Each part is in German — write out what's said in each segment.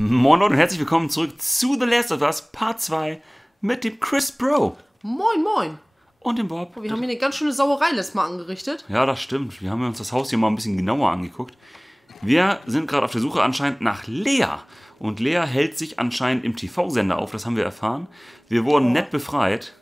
Moin Leute und herzlich willkommen zurück zu The Last of Us Part 2 mit dem Chris Bro Moin, moin. und dem Bob. Wir haben hier eine ganz schöne Sauerei letztes Mal angerichtet. Ja, das stimmt. Wir haben uns das Haus hier mal ein bisschen genauer angeguckt. Wir sind gerade auf der Suche anscheinend nach Lea. Und Lea hält sich anscheinend im TV-Sender auf, das haben wir erfahren. Wir wurden nett befreit,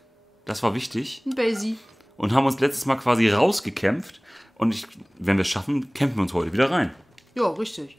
das war wichtig. Ein Basie. Und haben uns letztes Mal quasi rausgekämpft. Und ich, wenn wir es schaffen, kämpfen wir uns heute wieder rein. Ja, richtig.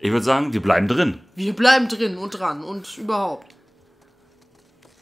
Ich würde sagen, wir bleiben drin. Wir bleiben drin und dran und überhaupt.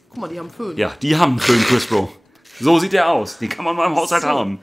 Guck mal, die haben Föhn. Ja, die haben einen schönen Chris Bro. So sieht er aus. Den kann man mal im Haushalt So. haben.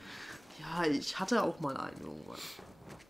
Ja, ich hatte auch mal einen irgendwann.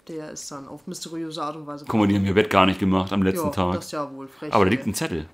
Der ist dann auf mysteriöse Art und Weise. Guck mal, die haben ihr Bett gar nicht gemacht am letzten ja, Tag. das ist ja wohl frech. Aber da liegt ein Zettel.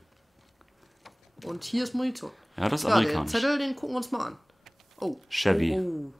Und hier ist Monitor. Ja, das ist Ja, der amerikanisch. Zettel, den gucken wir uns mal an. Oh. Chevy. Oh,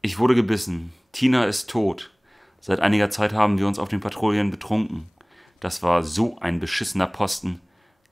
Ich wurde gebissen. Tina ist tot. Seit einiger Zeit haben wir uns auf den Patrouillen betrunken. Das war so ein beschissener Posten.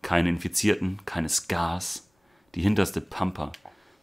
Keine Infizierten, keines Gas. Die hinterste Pampa.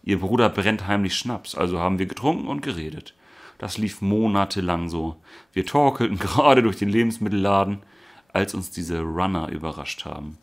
Ihr Bruder brennt heimlich Schnaps, also haben wir getrunken und geredet. Das lief monatelang so. Wir torkelten gerade durch den Lebensmittelladen, als uns diese Runner überrascht haben.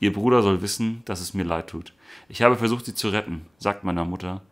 Ihr Bruder soll wissen, dass es mir leid tut. Ich habe versucht, sie zu retten, sagt meiner Mutter,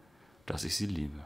dass ich sie liebe.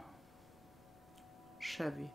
Chevy.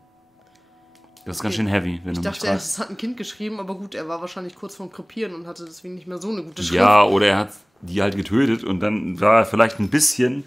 Das ist ganz schön heavy, wenn Ich du mich dachte erst, fragst. es hat ein Kind geschrieben, aber gut, er war wahrscheinlich kurz vorm Krepieren und hatte deswegen nicht mehr so eine gute Schrift. Ja, oder er hat die halt getötet und dann war er vielleicht ein bisschen,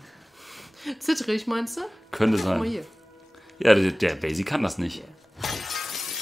Zitterig, meinst du? könnte mal sein. hier. Ja, der, der Basie kann das nicht.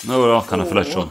Na, oder auch kann er Oh. vielleicht schon.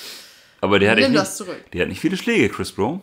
Aber der hat, echt nicht, das zurück. der hat nicht viele Schläge, Chris Bro.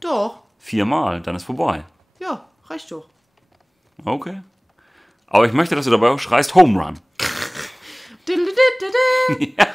Doch. Viermal, dann ist vorbei. Ja, reicht doch. Okay. Aber ich möchte, dass du dabei auch schreist Home Run. Ja.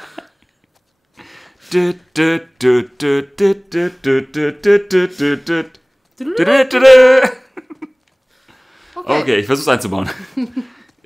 Okay, ich versuch's einzubauen.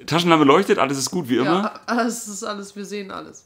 Taschenlampe leuchtet, alles ist gut wie immer. Ja, es ist alles, wir sehen alles.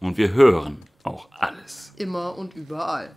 Und wir hören auch alles. Immer und überall.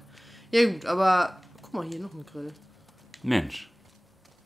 Ja gut, aber guck mal, hier noch ein Grill. Mensch.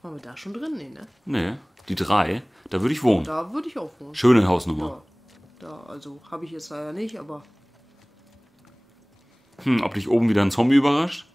Waren wir da schon drin? Nee, ne? Nee die drei, da würde ich wohnen. Da würde ich auch wohnen. Schöne Hausnummer. Ja, da, also habe ich jetzt leider nicht, aber Hm, ob dich oben wieder ein Zombie überrascht?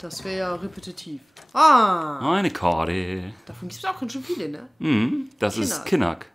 das wäre ja repetitiv. Ah, Eine Karte. davon gibt es auch ganz schön viele, ne? Hm, das ist Kinnack. Kinnack.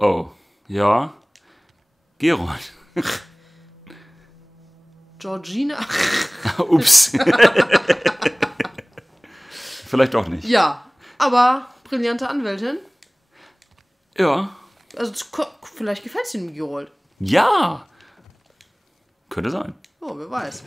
Oh, ja. Gerold. Georgina. Ups. Vielleicht auch nicht. ja, aber brillante Anwältin. Ja. Also vielleicht gefällt es dem Gerold. Ja. Könnte sein. Oh, wer weiß.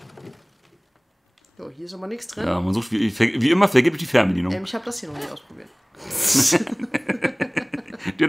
Jo, hier ist aber nichts drin. Ja, man sucht wie, wie immer vergeblich die Fernbedienung. Ähm, ich habe das hier noch nicht ausprobiert.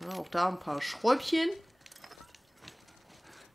Ja, auch da ein paar Schräubchen.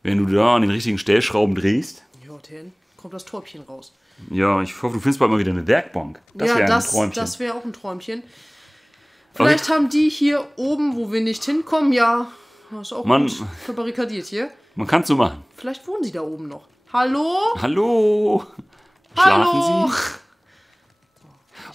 Wenn du da an den richtigen Stellschrauben drehst. Ja, dann kommt das Täubchen raus. Ja, ich hoffe, du findest bald mal wieder eine Werkbank. Das ja, wäre ein das, Träumchen. das wäre auch ein Träumchen. Vielleicht haben die hier oben, wo wir nicht hinkommen, ja, das ist auch Mann. gut verbarrikadiert hier. Man kann es so machen. Vielleicht wohnen sie da oben noch. Hallo? Hallo. Schlafen Hallo? Sie?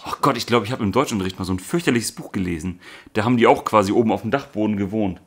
Ach Gott, ich glaube, ich habe im Deutschunterricht mal so ein fürchterliches Buch gelesen. Da haben die auch quasi oben auf dem Dachboden gewohnt.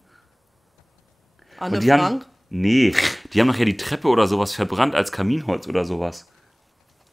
Anne die haben, Frank? Nee, die haben nachher die Treppe oder sowas verbrannt als Kaminholz oder sowas.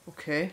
Okay.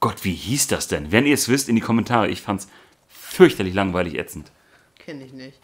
Gott, wie hieß das denn? Wenn ihr es wisst, in die Kommentare. Ich fand's fürchterlich langweilig ätzend. Kenne ich nicht.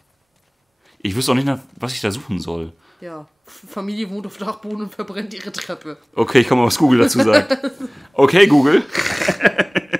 Ich wüsste auch nicht, was ich da suchen soll. Ja, Familie wohnt auf Dachboden und verbrennt ihre Treppe. Okay, ich komme mal, was Google dazu sagt. Okay, Google.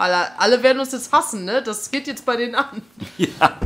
Alle, alle werden uns jetzt hassen, ne? Das geht jetzt bei denen an. Ja,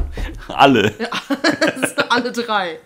alle. Alle drei.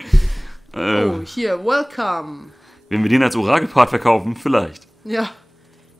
Äh, Oh, hier, welcome. Wenn wir den als Orakelpart verkaufen, vielleicht. Ja,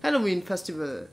Halloween Festival.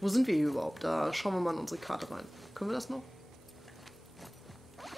Wo sind wir hier überhaupt? Da schauen wir mal in unsere Karte rein. Können wir das noch?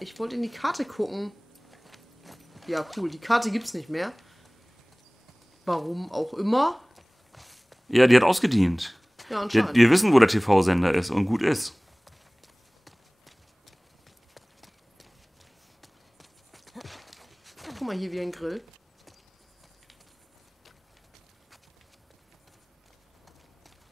Ich wollte in die Karte gucken. Ja, cool. Die Karte gibt's nicht mehr. Warum auch immer. Ja, die hat ausgedient. Ja, wir, wir wissen, wo der TV-Sender ist und gut ist. Guck mal, hier wie ein Grill.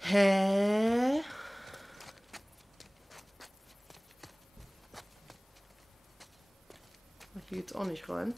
Hä? Hier geht's auch nicht rein.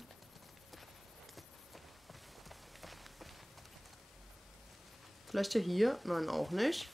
Vielleicht ja hier? Nein, auch nicht.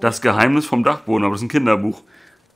Das Geheimnis vom Dachboden, aber das ist ein Kinderbuch.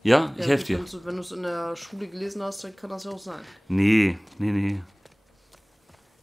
Ja, ich Ja, helfe dir. Du- wenn du es in der Schule gelesen hast, dann kann das ja auch sein. Nee, nee, nee.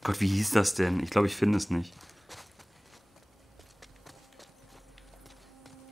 Gott, wie hieß das denn? Ich glaube, ich finde es nicht.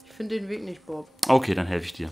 Ich finde den Weg nicht, Bob. Okay, dann helfe ich dir.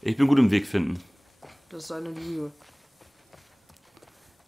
Ich bin gut im Weg finden. Das ist eine Lüge.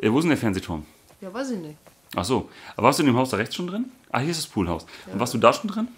Äh, wo ist denn der Fernsehturm? Ja, weiß ich nicht. Ach so. Aber warst du in dem Haus da rechts schon drin? Ah, hier ist das Poolhaus. Und warst du da schon drin?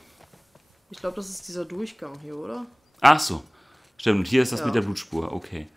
Ich glaube, das ist dieser Durchgang hier, oder? Ach so. Stimmt, und hier ist das Ja. mit der Blutspur. Okay.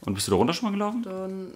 Und bist du da runter schon mal gelaufen? Dann.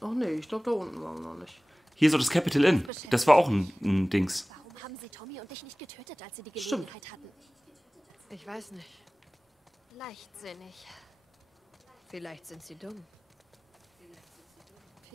Ach nee, ich glaube, da unten waren wir noch nicht. Hier ist so das Capital Inn. Das war auch ein, ein Dings. Warum haben sie Tommy und dich nicht getötet, als sie die Stimmt. Gelegenheit hatten? Ich weiß nicht. Leichtsinnig. Vielleicht sind sie dumm.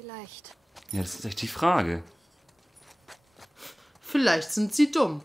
Vielleicht. Ja, das ist echt die Frage. Vielleicht sind sie dumm.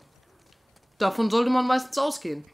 Davon sollte man meistens ausgehen.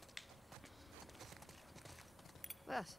Was?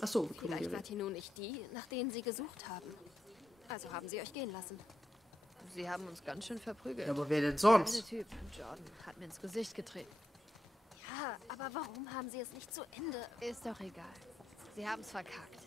Achso, wir können Vielleicht war. Tinu nicht die, nach denen sie gesucht haben. Also haben sie euch gehen lassen. Sie haben uns ganz schön verprügelt. Ja, aber wer denn Der sonst? Typ, Jordan, hat mir ins Gesicht getreten. Ja, aber warum haben sie es nicht zu Ende? Ist doch egal. Sie haben es verkackt.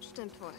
Stimmt wohl.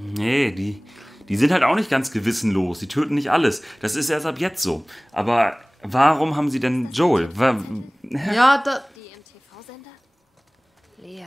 Nee, die, die sind halt auch nicht ganz gewissenlos. Die töten nicht alles. Das ist erst ab jetzt so. Aber warum haben sie denn Joel? Ja, da. Die im TV-Sender? Lea,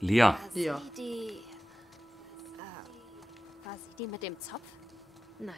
Lea. War sie die... Äh, war sie die mit dem Zopf? nein.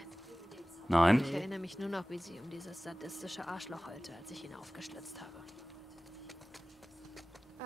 Nein. Ich erinnere mich nur noch, wie sie um dieses sadistische Arschloch heulte, als ich ihn aufgeschlitzt habe.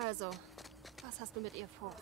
Also, was hast du mit ihr vor?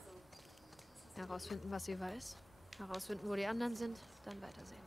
Herausfinden, was sie weiß. Herausfinden, wo die anderen sind. Dann weitersehen.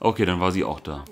Okay, dann war sie auch da.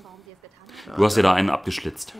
Du hast ja da einen abgeschlitzt.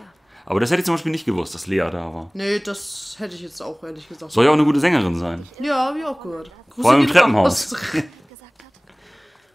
Aber das hätte ich zum Beispiel nicht gewusst, dass Lea da war. Nee, das hätte ich jetzt auch ehrlich gesagt. Soll ja auch eine gute Sängerin sein. Ja, hab ich auch gehört. Grüße Vor allem im Treppenhaus. raus. gesagt hat?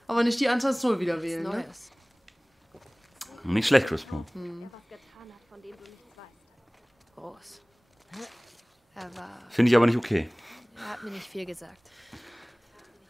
Aber nicht die 110 wieder wählen, ne? Nicht schlecht, Chris Brown. Groß. Er war. Finde ich aber nicht okay. Er hat mir nicht viel gesagt.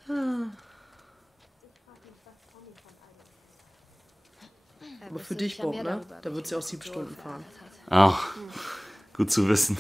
Er Aber für dich, Bob, ne? Da wird sie auch sieben Stunden fahren. Ach, gut zu wissen.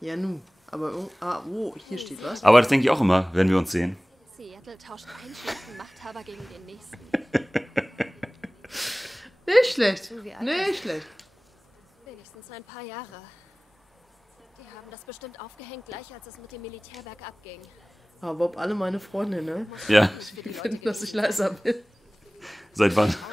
Ja, nu. Aber, irg- ah, oh, hier steht was. Aber das denke ich auch immer, wenn wir uns sehen. Seattle tauscht einen schlechten Machthaber gegen den nächsten. Nicht schlecht. Nicht schlecht. Wenigstens ein paar Jahre. Die haben das bestimmt aufgehängt, gleich als es mit dem Militärwerk abging. Aber Bob, alle meine Freunde, ne? Ja, die finden, dass ich leiser bin. seit wann?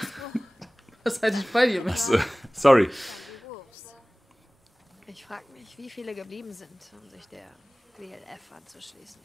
Seit ich bei dir bin. So, Sorry. Ich frage mich, wie viele geblieben sind, um sich der WLF anzuschließen.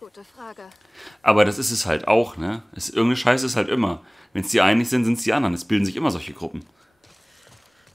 Gute Frage. Aber das ist es halt auch, ne? Es, irgendeine Scheiße ist halt immer. Wenn es die einen nicht sind, sind es die anderen. Es bilden sich immer solche Gruppen.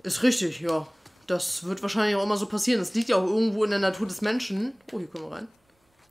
Ist richtig, ja. Das wird wahrscheinlich auch immer so passieren. Das liegt ja auch irgendwo in der Natur des Menschen. Oh, hier können wir rein.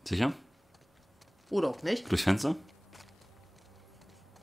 Sicher? Oder auch nicht. Durchs Fenster?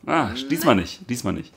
Ah, diesmal nicht. Diesmal nicht.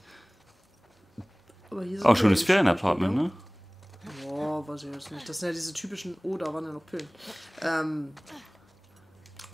Aber hier sind Auch schönes. Ferienapartment, ne? Oh, weiß ich jetzt nicht. Das sind ja diese typischen. Oh, da waren ja noch Pillen. Ähm,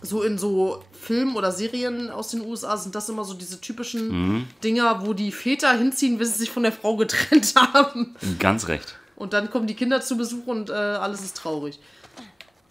so in so Filmen oder Serien aus den USA sind das immer so diese typischen Mhm. Dinger, wo die Väter hinziehen, bis sie sich von der Frau getrennt haben. Ganz recht. Und dann kommen die Kinder zu Besuch und äh, alles ist traurig.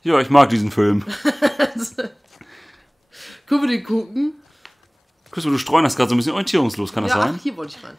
Ja, ich mag diesen Film. Können wir den gucken? Christoph, du streunerst gerade so ein bisschen orientierungslos, kann das ja, sein? ach, hier wollte ich rein.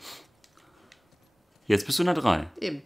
Jetzt bist du in der 3. Eben.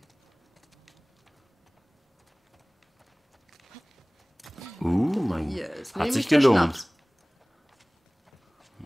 Uh, Hier ist Hat sich gelohnt.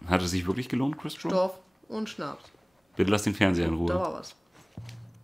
Hat es sich wirklich gelohnt, Chris? Dorf und Schnaps. Bitte lass den Fernseher in Da Ruhe. war was.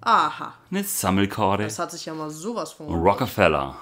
Aha. Eine Sammelkarte. Das hat sich ja mal sowas von. Rockefeller.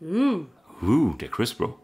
Uh, Uh, der Chris Bro.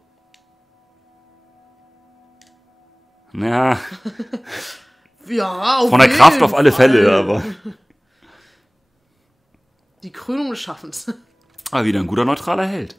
Na, ja, auf von der Kraft auf alle Fall. Fälle, aber. Die Krönung des Schaffens. Aber wieder ein guter neutraler Held.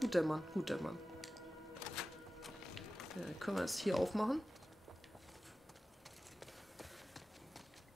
Gut, der Mann. Gut, der Mann. Ja, dann können wir das hier aufmachen.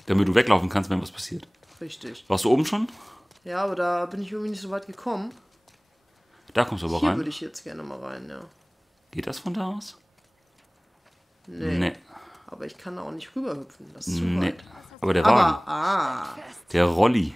Damit du weglaufen kannst, wenn was passiert. Richtig. Warst du oben schon? Ja, aber da bin ich irgendwie nicht so weit gekommen. Da kommst du aber Hier rein. würde ich jetzt gerne mal rein, ja. Geht das von da aus? Nee. Nee. Aber ich kann da auch nicht rüberhüpfen. Das ist zu Nee. weit. Aber der Wagen, Aber, ah. der Rolli.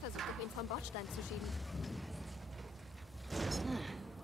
Versuch doch, ihn vom Bordstein zu schieben.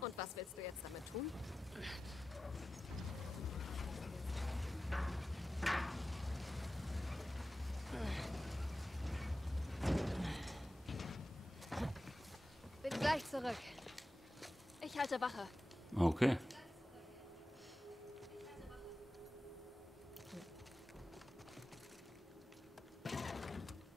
Und was willst du jetzt damit tun? Bin gleich zurück. Ich halte Wache. Okay.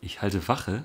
Ich halte Wache.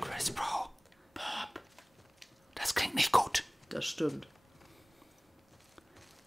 Chris Bro. Bob. Das klingt nicht gut. Das stimmt.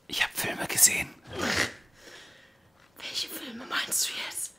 Ich habe Filme gesehen. Welche Filme meinst du jetzt?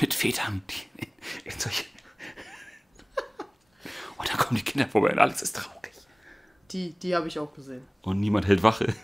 Mit Vätern, die in, in solche. Und dann kommen die Kinder vorbei und alles ist traurig. Die, die habe ich auch gesehen. Und niemand hält Wache.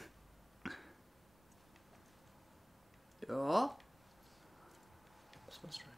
Ja. Das war strange.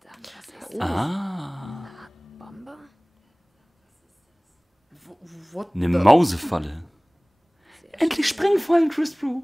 Verdammt, was ist Oh, Ah. Bombe? wo- what Eine Mausefalle. Sprengfallen, Chris Bro.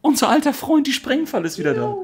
Unser alter Freund, die Sprengfalle ist wieder da.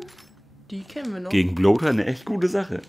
Die kennen wir noch. Gegen Bloater eine echt gute Sache.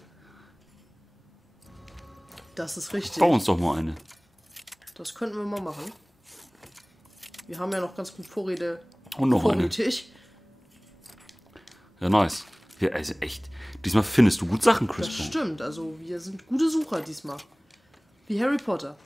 Das ist richtig. Bau uns doch mal eine. Das könnten wir mal machen. Wir haben ja noch ganz gut Vorräte Und noch eine. vorrätig. Ja, nice. Ja, also echt. Diesmal findest du gut Sachen, Chris Das stimmt. Also wir sind gute Sucher diesmal. Wie Harry Potter.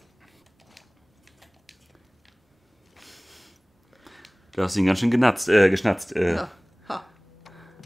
Da hast du ihn ganz schön genatzt, äh, geschnatzt. Äh, Ja. Ha.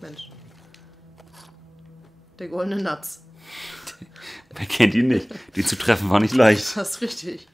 Mensch. Der goldene Natz. Wer kennt ihn nicht? Die zu treffen war nicht leicht. Das ist richtig.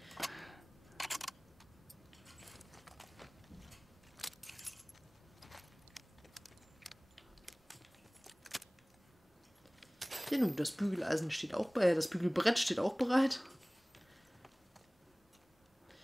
Ja, nun, das Bügeleisen steht auch bei, das Bügelbrett steht auch bereit.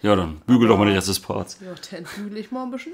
Ja, dann bügel doch mal den Rest des Parts. Ja, den bügele ich mal ein bisschen.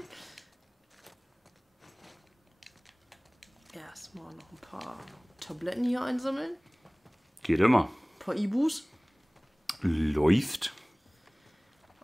Erstmal noch ein paar Tabletten hier einsammeln. Geht immer. Ein paar Ibus. Läuft.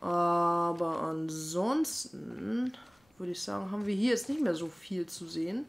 Aber ansonsten würde ich sagen, haben wir hier jetzt nicht mehr so viel zu sehen.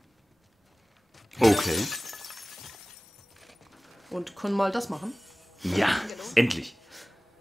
Okay. Und können mal das machen. Ja, endlich.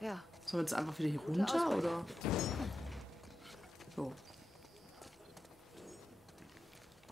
Ja. Sollen wir jetzt einfach wieder hier runter oder? So.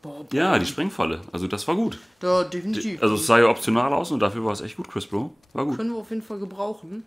Boah, boah. Ja, die Sprengfalle. Also das war gut. Da, definitiv. Also es sah ja optional aus und dafür war es echt gut, Chris Bro. War gut. können wir auf jeden Fall gebrauchen.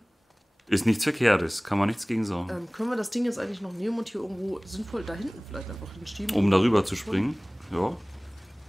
Ist nichts Verkehrtes, kann man nichts gegen sagen. Ähm, können wir das Ding jetzt eigentlich noch nehmen und hier irgendwo sinnvoll da hinten vielleicht einfach hinschieben? Um darüber zu springen, ja,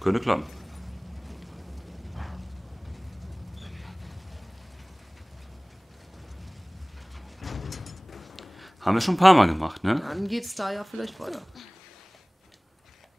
könnte klappen. Haben wir schon ein paar Mal gemacht, ne? Dann geht's da ja vielleicht weiter.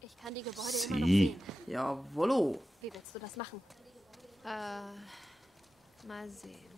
Ich kann die Gebäude immer noch Sie. sehen. Jawollo. Wie willst du das machen? Äh, mal sehen.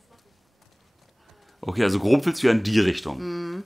Okay, also grob willst du ja in die Richtung.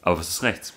Aber was ist rechts?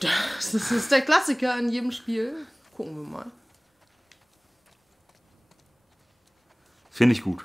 Das ist der Klassiker in jedem Spiel. Gucken wir mal. Finde ich gut.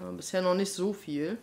Ja, bisher noch nicht so viel.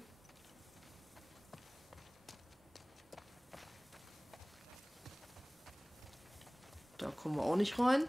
Da kommen wir auch nicht rein.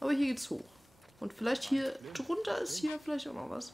Aber hier geht's hoch. Und vielleicht hier drunter ist hier vielleicht auch noch was.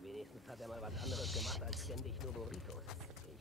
Wenigstens hat er mal was anderes gemacht als ständig nur Burritos.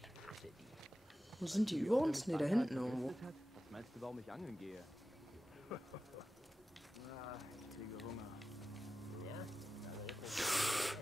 Ich hasse die. Wo sind die über uns? Ne, da hinten irgendwo. Was meinst du, warum ich angeln gehe?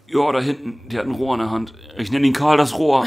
Ja, da hinten, der hat ein Rohr in der Hand. Ich nenne ihn Karl das Rohr.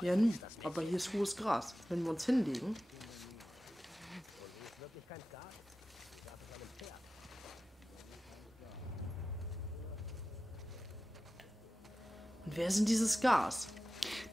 Ja, nie. aber hier ist hohes Gras. Wenn wir uns hinlegen. Und wer ist denn dieses Gas?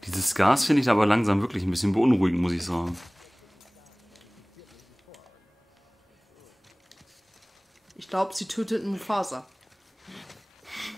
Dieses Gas finde ich aber langsam wirklich ein bisschen beunruhigend, muss ich sagen. Ich glaube, sie töteten Mufasa.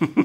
okay,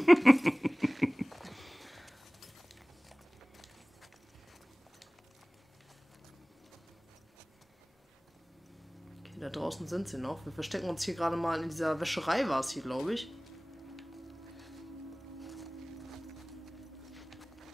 da draußen sind sie noch. Wir verstecken uns hier gerade mal in dieser Wäscherei, war es hier, glaube ich.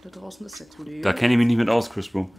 Da draußen ist der Kollege. Da kenne ich mich nicht mit aus, Crispro.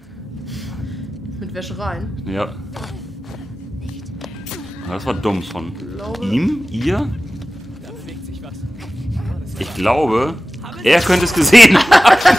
Mit Wäschereien. Ja. Das war dumm von ihm, ihr. Ich glaube, er könnte es gesehen haben.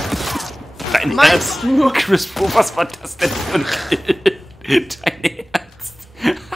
Dein Meinst Ernst? du? Crispro, was war das denn für ein Kill? Dein Ernst?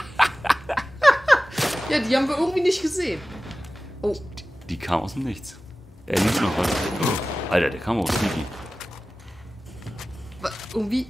Ja, die haben wir irgendwie nicht gesehen. Oh, Die kam aus dem Nichts. Er lief noch was. Oh, Alter, der kam aus Sneaky. irgendwie.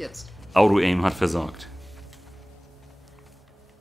Jetzt. Auto-Aim hat versagt.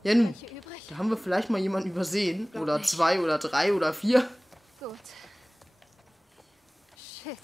Ja, nun. Da haben wir vielleicht mal jemanden übersehen. Glaub Oder nicht. zwei oder drei oder vier. Gut. Shit.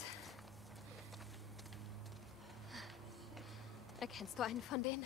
Erkennst du einen von denen?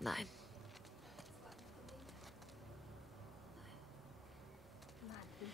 Nein.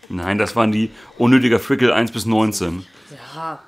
Nein, das waren die unnötiger Frickel 1 bis 19. Ja.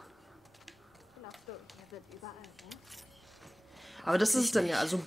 Aber das ist dann ja. Also.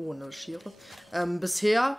Oh, eine Schere. Ähm, bisher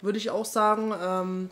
würde ich auch sagen, ähm,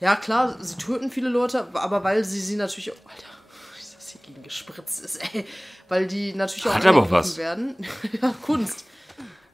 ja klar, sie töten viele Leute, aber weil sie sie natürlich. Alter, ist das hier gegen gespritzt ist, ey. Weil die natürlich auch Hat aber was. werden. ja, Kunst.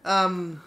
Ähm,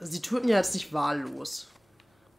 sie töten ja jetzt nicht wahllos.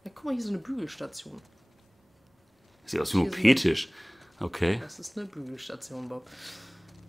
Ja, guck mal, hier so eine Bügelstation. Sieht aus wie ein OP-Tisch. Okay. Das ist eine Bügelstation, Bob.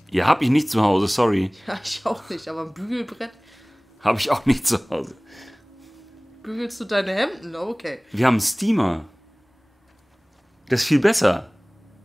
Ja, hab ich nicht zu Hause, sorry. Ja, ich auch nicht, aber ein Bügelbrett. Habe ich auch nicht zu Hause. Bügelst du deine Hemden? Okay. Wir haben einen Steamer. Das ist viel besser.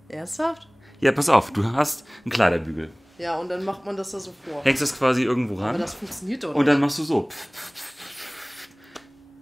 Ernsthaft? Ja, pass auf, du hast einen Kleiderbügel. Ja, und dann macht man das da so vor. Hängst das quasi irgendwo Aber ran das funktioniert doch und dann machst du so.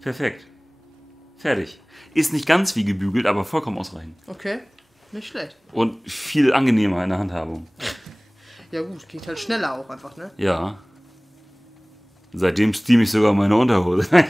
Perfekt. Fertig. Ist nicht ganz wie gebügelt, aber vollkommen ausreichend. Okay, nicht schlecht. Und viel angenehmer in der Handhabung. Ja gut, geht halt schneller auch einfach, ne? Ja. Seitdem steam ich sogar meine Unterhose.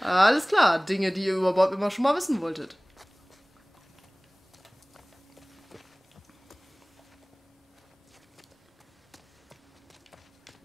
Alles klar, Dinge, die ihr überhaupt immer schon mal wissen wolltet.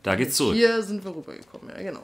Da geht's zurück. Hier sind wir rübergekommen, ja genau.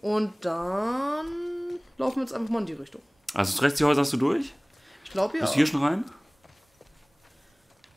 Und dann laufen wir jetzt einfach mal in die Richtung. Also rechts die Häuser hast du durch? Ich glaube ja. Bist du hier schon rein?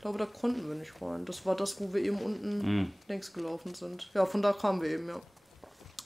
Ich glaube, da konnten wir nicht rein. Das war das, wo wir eben unten Hm. längs gelaufen sind. Ja, von da kamen wir eben, ja.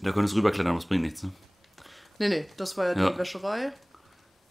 Da könntest du rüberklettern, aber das bringt nichts. Ne? Nee, nee, das war ja, Ja. die Wäscherei.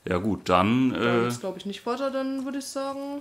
Ja gut, dann, Da äh, geht's, glaube ich, nicht weiter, dann würde ich sagen.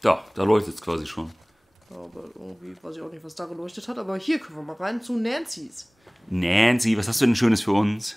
da, da leuchtet es quasi schon. Aber irgendwie weiß ich auch nicht, was da geleuchtet hat. Aber hier können wir mal rein zu Nancy's. Nancy, was hast du denn Schönes für uns?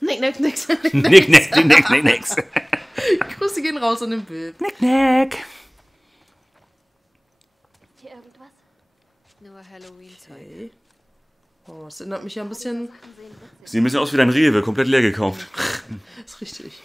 Nick, nick, nix. Nick, nick, nick, nick, nick, nix. Grüße gehen raus an den Bild. Nick, nick. Hier irgendwas? Nur Halloween-Zeug. Okay. Oh, das erinnert mich ja ein bisschen. Sieht ein bisschen aus wie dein Rewe, komplett leer gekauft. Ist richtig.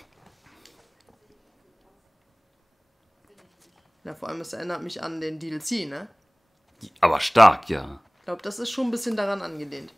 Ja, vor allem, es erinnert mich an den DLC, ne? Aber stark, ja. Ich glaube, das ist schon ein bisschen daran angelehnt.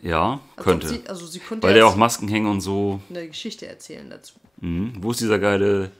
Ja, Als ob könnte. Sie, also sie konnte Weil der auch Masken hängen und so. eine Geschichte erzählen dazu. Mhm. Wo ist dieser geile.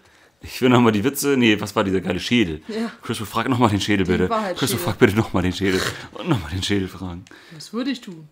Ich will nochmal die Witze. Nee, was war dieser geile Schädel? Ja. Christoph, frag nochmal den Schädel, bitte. Wahrheitsschädel. Christoph, frag bitte nochmal den Schädel. Und nochmal den Schädel fragen. Was würde ich tun?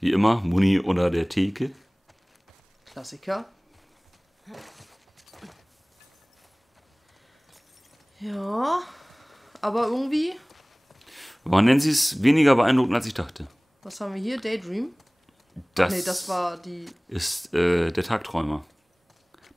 Wie immer, Muni unter der Theke. Klassiker. Ja, aber irgendwie, War Nancy's weniger beeindruckend, als ich dachte. was haben wir hier? Daydream? Das, nee, das war die, ist äh, der Tagträumer.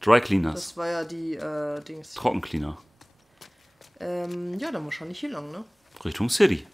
Dry Cleaners. das war ja die äh, Dings. Trockencleaner. Ähm, ja, dann wahrscheinlich hier lang, ne? Richtung City.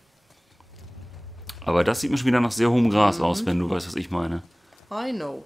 Aber das sieht mir schon wieder nach sehr hohem Gras Mhm. aus, wenn du weißt, was ich meine. I know.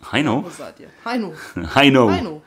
Wo Heino? seid ihr? Heino. Heino. Heino.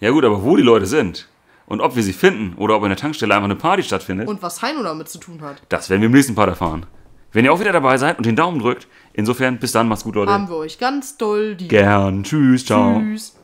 Ja gut, aber wo die Leute sind und ob wir sie finden oder ob in der Tankstelle einfach eine Party stattfindet, Und was Heino damit zu tun hat, das werden wir im nächsten Part erfahren. Wenn ihr auch wieder dabei seid und den Daumen drückt, insofern bis dann, macht's gut, Leute. haben wir euch ganz doll die. Gern. Tschüss, ciao. Tschüss.